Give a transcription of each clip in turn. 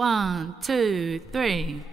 One, two, three.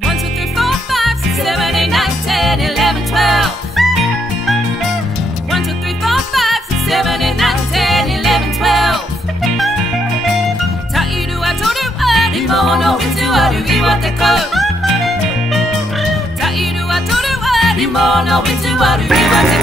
One, two, three, four, five, six, seven, eight, nine, ten, eleven, twelve. One, two, three, four, five, six, seven, eight, nine, ten, eleven, twelve. Ta iru wa toru wa rimono no uzu wa rugi wa te kou. Ta iru wa toru wa rimono no uzu wa wa te.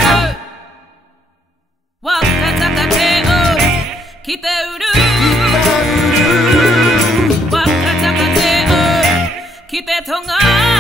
Whakataka te hau kite uru 别痛啊！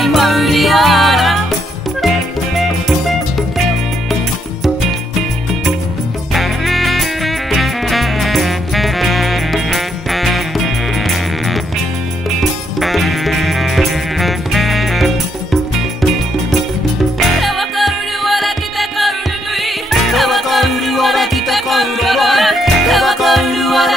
Marniara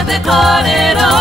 Kauru wara